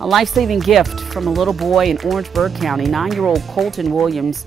A life-saving gift from a little boy in Orangeburg County. Nine-year-old Colton Williams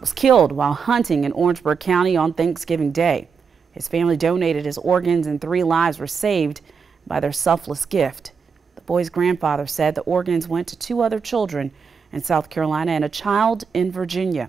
was killed while hunting in Orangeburg County on Thanksgiving Day. His family donated his organs and three lives were saved by their selfless gift. The boy's grandfather said the organs went to two other children in South Carolina and a child in Virginia.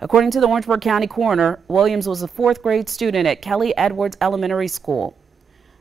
According to the Orangeburg County coroner, Williams was a fourth grade student at Kelly Edwards Elementary School.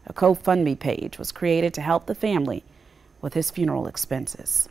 A GoFundMe page was created to help the family with his funeral expenses.